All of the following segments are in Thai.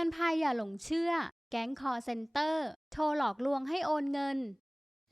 อนภัยอย่าหลงเชื่อ แก๊งคอเซ็นเตอร์ โทรหลอกลวงให้โอนเงิน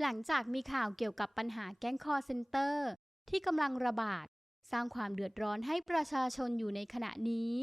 หลังจากมีข่าวเกี่ยวกับปัญหาแก๊งคอเซ็นเตอร์ ที่กำลังระบาด สร้างความเดือดร้อนให้ประชาชนอยู่ในขณะนี้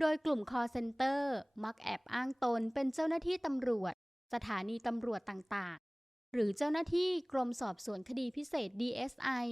โดยกลุ่มคอเซ็นเตอร์มักแอบอ้างตนเป็นเจ้าหน้าที่ตำรวจ สถานีตำรวจต่างๆ หรือเจ้าหน้าที่กรมสอบสวนคดีพิเศษ DSI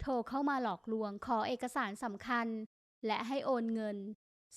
โทรเข้ามาหลอกลวงขอเอกสารสำคัญ และให้โอนเงิน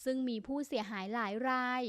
ซึ่งมีผู้เสียหายหลายราย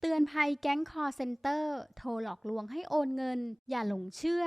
เตือนภัยแก๊งคอเซ็นเตอร์ โทรหลอกลวงให้โอนเงิน อย่าหลงเชื่อ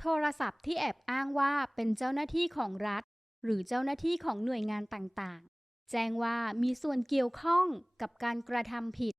โทรศัพท์ที่แอบอ้างว่าเป็นเจ้าหน้าที่ของรัฐ หรือเจ้าหน้าที่ของหน่วยงานต่างๆ แจ้งว่ามีส่วนเกี่ยวข้องกับการกระทำผิด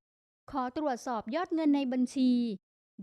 ขอตรวจสอบยอดเงินในบัญชี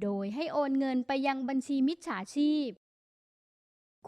โดยให้โอนเงินไปยังบัญชีมิจฉาชีพ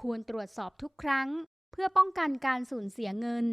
ควรตรวจสอบทุกครั้ง เพื่อป้องกันการสูญเสียเงิน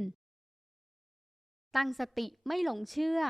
ตั้งสติไม่หลงเชื่อ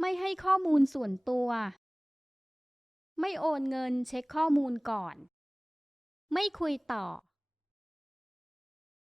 ไม่ให้ข้อมูลส่วนตัว ไม่โอนเงินเช็คข้อมูลก่อน ไม่คุยต่อ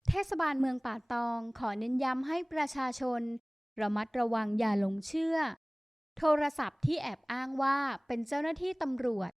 เทศบาลเมืองป่าตองขอเน้นย้ำให้ประชาชน ระมัดระวังอย่าหลงเชื่อ โทรศัพท์ที่แอบอ้างว่าเป็นเจ้าหน้าที่ตำรวจ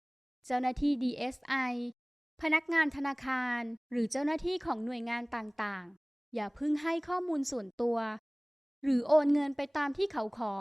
เจ้าหน้าที่ DSI พนักงานธนาคาร หรือเจ้าหน้าที่ของหน่วยงานต่างๆ อย่าเพิ่งให้ข้อมูลส่วนตัว หรือโอนเงินไปตามที่เขาขอ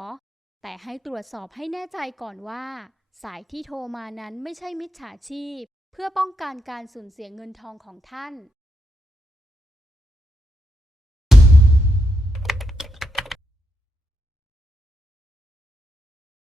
แต่ให้ตรวจสอบให้แน่ใจก่อนว่า สายที่โทรมานั้นไม่ใช่มิจฉาชีพ เพื่อป้องกันการสูญเสียเงินทองของท่าน